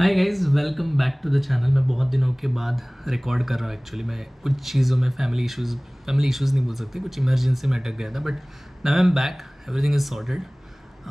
Hi guys welcome back to the channel मैं बहुत दिनों के बाद रिकॉर्ड कर रहा हूँ एक्चुअली मैं कुछ चीज़ों में फैमिली इश्यूज़ फैमिली इश्यूज़ नहीं बोल सकते, कुछ इमरजेंसी में अटक गया था but now I am back everything is sorted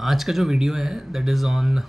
आज का जो वीडियो है दैट इज़ ऑन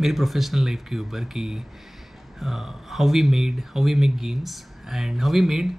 मेरी प्रोफेशनल लाइफ के ऊपर कि how we made how we make games and how we made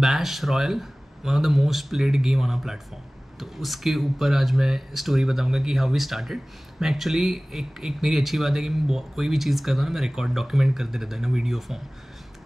Bash Royale one of the most played game on a platform तो उसके ऊपर आज मैं स्टोरी बताऊँगा कि हाउ वी स्टार्टेड मैं एक्चुअली एक एक मेरी अच्छी बात है कि मैं कोई भी चीज़ करता हूँ ना, मैं रिकॉर्ड डॉक्यूमेंट करते रहता हूँ ना वीडियो फॉर्म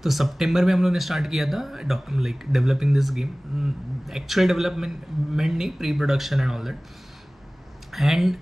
तो सितंबर में हम लोग ने स्टार्ट किया था like developing this game actual development नहीं pre production and all that and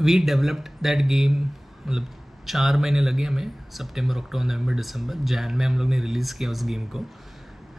we developed that game मतलब चार महीने लगे हमें सितंबर अक्टूबर नवंबर दिसंबर जैन में हम लोग ने रिलीज़ किया उस गेम को.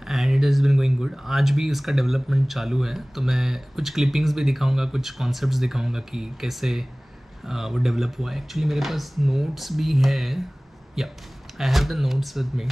And it is been going good आज भी उसका डेवलपमेंट चालू है तो मैं कुछ क्लिपिंग्स भी दिखाऊँगा, कुछ कॉन्सेप्ट्स दिखाऊँगा कि कैसे वो डेवलप हुआ है। एक्चुअली मेरे पास नोट्स भी है। Yeah I have the notes with me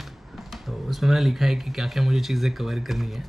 तो उसमें मैंने लिखा है कि क्या क्या मुझे चीज़ें कवर करनी है।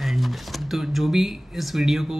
एंड तो जो भी इस वीडियो को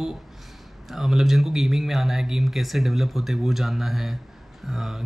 मतलब जिनको गेमिंग में आना है गेम कैसे डेवलप होते वो जानना है।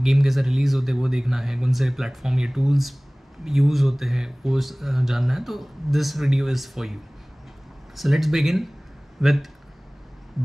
गेम कैसे रिलीज़ होते वो देखना है। कौन से प्लेटफॉर्म या टूल्स यूज़ होते हैं वो जानना है तो this video is for you so let's begin with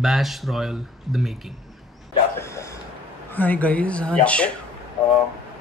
Bash Royale the making hi guys आज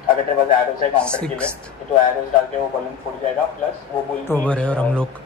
अगर तेरे पास एरोज है काउंटर के लिए. तो तू एरोज डाल के वो बलून फूट जाएगा प्लस वो बुल अक्टूबर है और हम लोग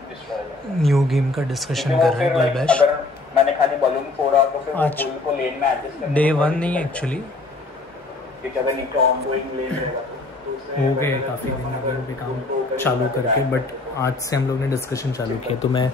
न्यू गेम का डिस्कशन कर रहे हैं बाय बैश अगर मैंने खाली बलून फोड़ा तो फिर आज को लेन में एडजस्ट डे वन नहीं है। एक्चुअली क्योंकि अगर नीचे ऑनगोइंग लेन रहेगा। तो- तो हो गए काफ़ी दिन गेम पे काम चालू करके बट आज से हम लोग ने डिस्कशन चालू किया तो मैं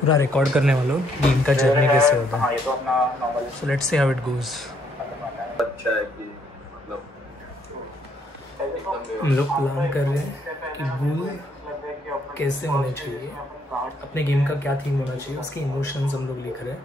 पूरा रिकॉर्ड करने वाला हूँ गेम का जर्नी कैसे होता है। So let's see how it goes हम लोग प्लान कर रहे हैं कि बुल कैसे होने चाहिए अपने गेम का क्या थीम होना चाहिए उसके इमोशंस हम लोग लिख रहे हैं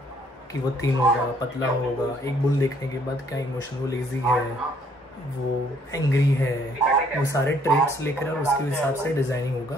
कि वो थीम होगा पतला होगा एक बुल देखने के बाद क्या इमोशन वो लेजी है वो एंग्री है वो सारे ट्रेट्स लिख रहे हैं और उसके हिसाब से डिज़ाइनिंग होगा।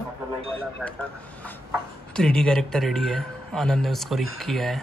थ्री डी कैरेक्टर रेडी है आनंद ने उसको रिक किया है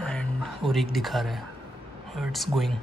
एंड वो रिक दिखा रहा है। इट्स गोइंग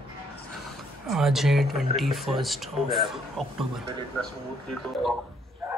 आज है ट्वेंटी फ़र्स्ट ऑफ़ अक्टूबर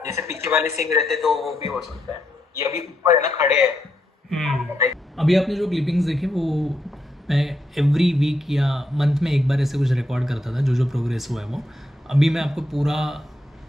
जैसे पीछे वाले सिंह रहते तो वो भी हो सकता है। ये अभी ऊपर है ना खड़े हैं। अभी आपने जो क्लिपिंग्स देखे वो मैं एवरी वीक या मंथ में एक बार ऐसे कुछ रिकॉर्ड करता था जो जो प्रोग्रेस हुआ है वो। अभी मैं आपको पूरा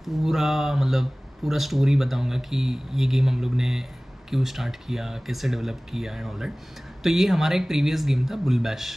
पूरा मतलब पूरा स्टोरी बताऊँगा कि ये गेम हम लोग ने क्यों स्टार्ट किया, कैसे डेवलप किया एंड ऑल दैट तो ये हमारा एक प्रीवियस गेम था बुल बैश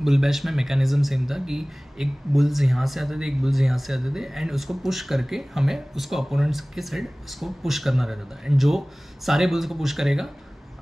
बुल बैश में मैकेनिज्म सेम था कि एक बुल्स यहाँ से आते थे, एक बुल्स यहाँ से आते थे एंड उसको पुश करके हमें उसको अपोनेंट्स के साइड उसको पुश करना रहता था। एंड जो सारे बुल्स को पुश करेगा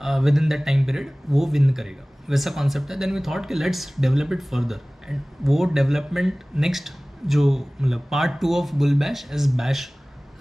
with in that time period वो विन करेगा। वैसा कॉन्सेप्ट है। देन वी थॉट कि let's develop it further and वो डेवलपमेंट नेक्स्ट जो मतलब part two of Bull Bash is Bash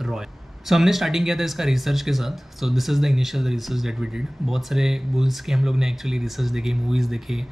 Roy so हमने स्टार्टिंग किया था इसका रिसर्च के साथ। So this is the initial research that we did बहुत सारे बुल्स के हम लोग ने एक्चुअली रिसर्च देखे मूवीज़ देखे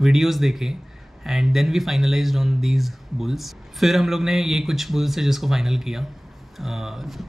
वीडियोज़ देखे। And then we finalise on these bulls फिर हम लोग ने ये कुछ बुल्स है जिसको फाइनल किया।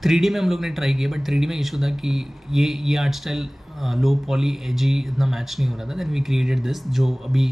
थ्री डी में हम लोग ने ट्राई किया बट थ्री डी में इशू था कि ये ये art style low poly edgy इतना मैच नहीं हो रहा था देन वी क्रिएटेड दिस जो अभी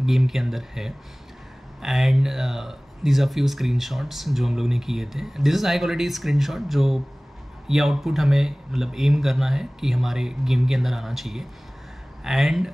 गेम के अंदर है। And these are few screen shots जो हम लोग ने किए थे। This is high quality screen shot जो ये आउटपुट हमें मतलब एम करना है कि हमारे गेम के अंदर आना चाहिए। एंड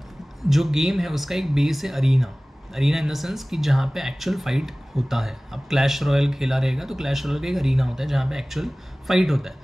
जो गेम है उसका एक बेस है arena arena in the sense कि जहाँ पे एक्चुअल फाइट होता है। अब क्लैश रॉयल खेला रहेगा तो क्लैश रॉयल का एक अरीना होता है जहाँ पे एक्चुअल फाइट होता है।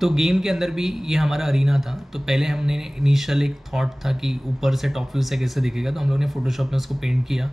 तो गेम के अंदर भी ये हमारा अरीना था। तो पहले हमने इनिशियल एक थॉट था कि ऊपर से टॉप व्यू से कैसे दिखेगा तो हम लोग ने फोटोशॉप में उसको पेंट किया।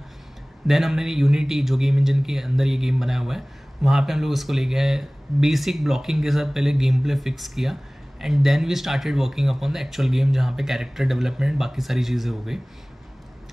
देन हमने यूनिटी जो गेम इंजन के अंदर ये गेम बनाया हुआ है, वहाँ पे हम लोग उसको ले गए बेसिक ब्लॉकिंग के साथ पहले गेम प्ले फिक्स किया and then we started working upon the actual game जहाँ पे कैरेक्टर डेवलपमेंट बाकी सारी चीज़ें हो गई।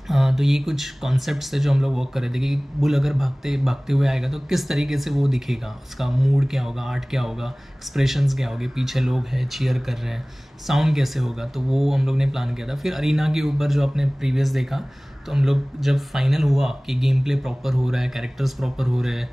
तो ये कुछ कॉन्सेप्ट्स थे जो हम लोग वर्क कर रहे थे कि बुल अगर भागते भागते हुए आएगा तो किस तरीके से वो दिखेगा? उसका मूड क्या होगा? आर्ट क्या होगा? एक्सप्रेशंस क्या होंगे? पीछे लोग हैं चीयर कर रहे हैं। साउंड कैसे होगा? तो वो हम लोग ने प्लान किया था। फिर अरीना के ऊपर जो आपने प्रीवियस देखा तो हम लोग जब फाइनल हुआ कि गेम प्ले प्रॉपर हो रहा है कैरेक्टर्स प्रॉपर हो रहे हैं,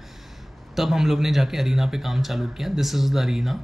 तब हम लोग ने जाके अरीना पे काम चालू किया। दिस इज़ द अरीना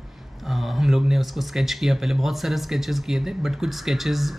हम लोग ने उसको स्केच किया। पहले बहुत सारे स्केचेस किए थे बट कुछ स्केचेस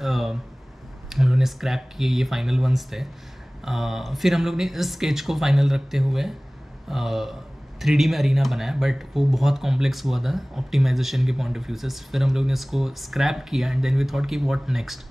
हम लोग ने स्क्रैप किए ये फाइनल वंस थे। अ, फिर हम लोग ने इस स्केच को फाइनल रखते हुए थ्री डी में अरीना बनाया बट वो बहुत कॉम्प्लेक्स हुआ था ऑप्टिमाइजेशन के पॉइंट ऑफ़ व्यू से। फिर हम लोग ने इसको स्क्रैप किया एंड देन वी थॉट कि what next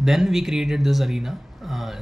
then we created this arena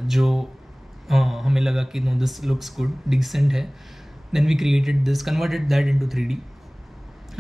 जो uh, हमें लगा कि no this looks good decent है। Then we created this converted that into three D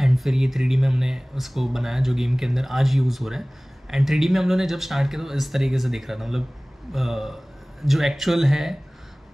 and फिर ये थ्री डी में हमने उसको बनाया जो गेम के अंदर आज यूज़ हो रहा है। एंड थ्री में हम लोग ने जब स्टार्ट किया तो इस तरीके से दिख रहा था। मतलब जो एक्चुअल है,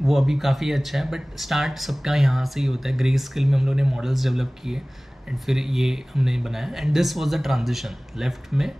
वो अभी काफ़ी अच्छा है बट स्टार्ट सबका यहाँ से ही होता है। ग्रे स्किल में हम लोग ने मॉडल्स डेवलप किए एंड फिर ये हमने बनाया। And this was the transition left में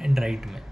एंड राइट right में।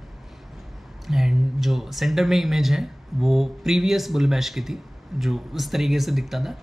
एंड जो सेंटर में इमेज है, वो प्रीवियस बुल बैश की थी, जो उस तरीके से दिखता था।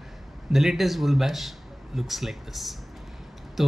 The latest bull bash looks like this तो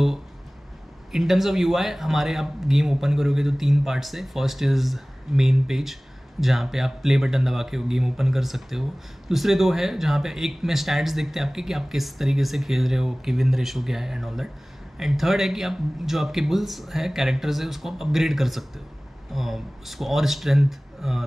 इन टर्म्स ऑफ़ यूआई हमारे आप गेम ओपन करोगे तो तीन पार्ट से। फ़र्स्ट इज़ मेन पेज जहाँ पे आप प्ले बटन दबा के गेम ओपन कर सकते हो। दूसरे दो है, जहाँ पे एक में स्टैट्स देखते हैं आपके कि आप किस तरीके से खेल रहे हो, कि विन रेशो क्या है and all that and third है कि आप जो आपके बुल्स है कैरेक्टर्स है, उसको आप अपग्रेड कर सकते हो। उसको और स्ट्रेंथ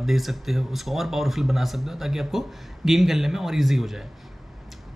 दे सकते हो, उसको और पावरफुल बना सकते हो ताकि आपको गेम खेलने में और ईजी हो जाए।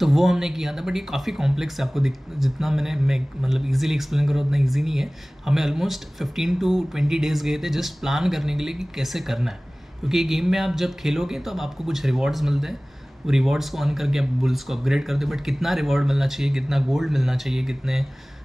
तो वो हमने किया था बट ये काफ़ी कॉम्प्लेक्स है, आपको जितना मैंने, मैं मतलब इजीली एक्सप्लेन करो, उतना इजी नहीं है। हमें ऑलमोस्ट 15 टू 20 डेज़ गए थे जस्ट प्लान करने के लिए कि कैसे करना है। क्योंकि ये गेम में आप जब खेलोगे तो अब आपको कुछ रिवॉर्ड्स मिलते हैं। वो रिवॉर्ड्स को ऑन करके आप बुल्स को अपग्रेड करते हो बट कितना रिवॉर्ड मिलना चाहिए, कितना गोल्ड मिलना चाहिए, कितने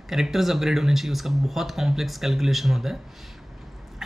कैरेक्टर्स अपग्रेड होने चाहिए, उसका बहुत कॉम्प्लेक्स कैलकुलेशन होता है।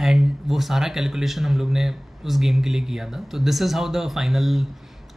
एंड वो सारा कैलकुलेशन हम लोग ने उस गेम के लिए किया था। तो this is how the final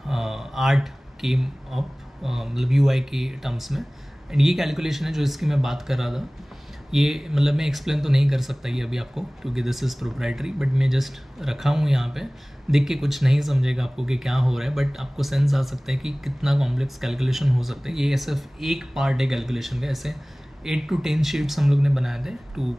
art came up मतलब यू आई के टर्म्स में। एंड ये कैलकुलेशन है जो इसकी मैं बात कर रहा था। ये मतलब मैं एक्सप्लेन तो नहीं कर सकता ये अभी आपको, क्योंकि दिस इज़ प्रोप्राइटरी बट मैं जस्ट रखा हूँ यहाँ पे। देख के कुछ नहीं समझेगा आपको कि क्या हो रहा है बट आपको सेंस आ सकता है कि कितना कॉम्प्लेक्स कैलकुलेशन हो सकता है। ये सिर्फ़ एक पार्ट है कैलकुलेशन का। ऐसे एट टू टेन शीट्स हम लोग ने बनाए थे to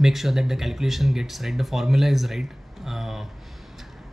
make sure that the calculation gets right the formula is right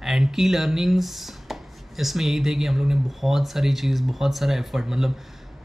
and key learnings इसमें यही थे कि हम लोग ने बहुत सारी चीज़, बहुत सारा एफर्ट मतलब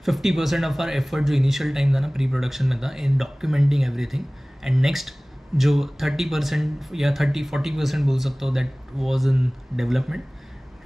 fifty percent of our effort जो इनिशियल टाइम था ना प्री प्रोडक्शन में था in documenting everything and next जो थर्टी परसेंट या थर्टी फोर्टी परसेंट बोल सकते हो that was in development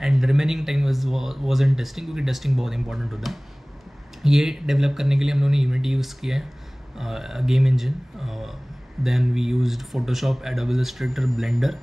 and remaining time was was in testing क्योंकि टेस्टिंग बहुत इंपॉर्टेंट होता है। ये डेवलप करने के लिए हम लोगों ने यूनिटी यूज़ किया है game engine then we use Photoshop Adobe Illustrator Blender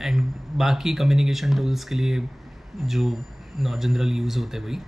and बाकी कम्युनिकेशन टूल्स के लिए जो जनरल यूज़ होते हैं वही।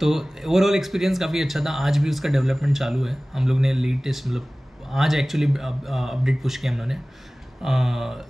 तो ओवरऑल एक्सपीरियंस काफ़ी अच्छा था। आज भी उसका डेवलपमेंट चालू है। हम लोग ने लेटेस्ट मतलब आज एक्चुअली अपडेट पुश किया हम लोगों ने।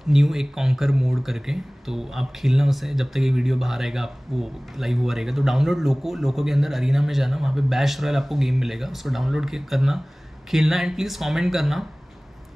न्यू एक कॉन्कर मोड करके। तो आप खेलना उसे, जब तक ये वीडियो बाहर आएगा, आप वो लाइव हुआ रहेगा। तो डाउनलोड लोको लोको के अंदर अरीना में जाना, वहाँ पे बैश रॉयल आपको गेम मिलेगा। उसको डाउनलोड करना, खेलना एंड प्लीज़ कमेंट करना।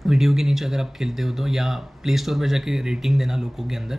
वीडियो के नीचे अगर आप खेलते हो तो या प्ले स्टोर पर जाके रेटिंग देना लोको के अंदर।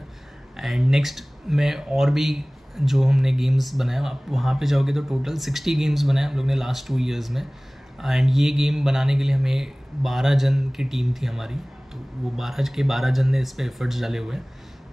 एंड नेक्स्ट में और भी जो हमने गेम्स बनाया आप वहाँ पे जाओगे तो टोटल सिक्सटी गेम्स बनाए हम लोग ने लास्ट टू ईयर्स में। एंड ये गेम बनाने के लिए हमें बारह जन की टीम थी हमारी। तो वो बारह के बारह जन ने इस पर एफर्ट्स डाले हुए हैं।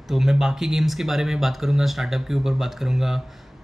तो मैं बाकी गेम्स के बारे में बात करूँगा स्टार्टअप के ऊपर बात करूँगा।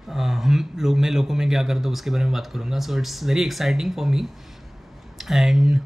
हम लोग, मैं लोगों में क्या करता हूँ, उसके बारे में बात करूँगा। So it's very exciting for me and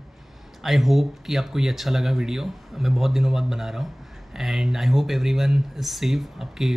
I hope कि आपको ये अच्छा लगा वीडियो मैं बहुत दिनों बाद बना रहा हूँ। And I hope everyone safe आपके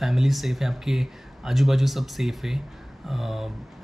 फैमिली सेफ़ है, आपके आजू बाजू सब सेफ़ है।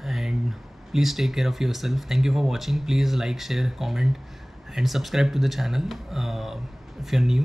And please take care of yourself thank you for watching please like share comment and subscribe to the channel if you are new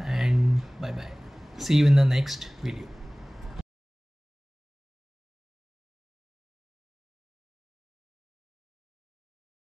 and bye bye see you in the next video